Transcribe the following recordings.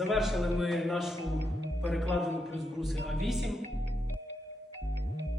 Завершили ми нашу перекладену плюс бруси А8.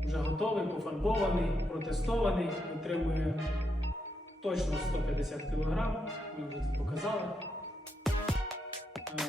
Вже готовий, пофарбований, протестований, отримує точно 150 кг. Ми вже це показали.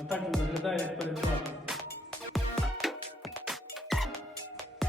Е, Так він виглядає як перекладений.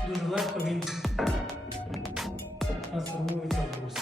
Дуже легко він трансформується в брус.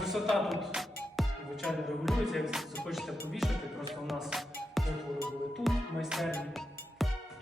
Висота тут, звичайно, регулюється, як захочете повішати, просто у нас отвори були тут, в майстерні,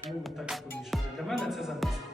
тому ми так і повішали. Для мене це занизько,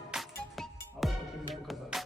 але потрібно показати.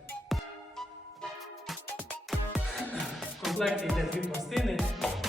В комплекті йде дві пластини,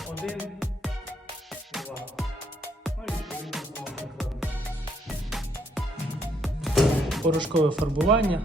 один, два. Ну і відповідно знову накладно. Порошкове фарбування,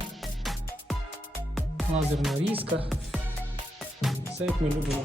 лазерна різка. Все як ми любимо.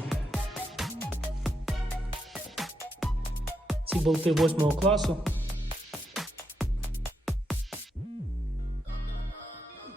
Болти 8 класу.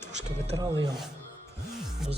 Трошки витирали його, бо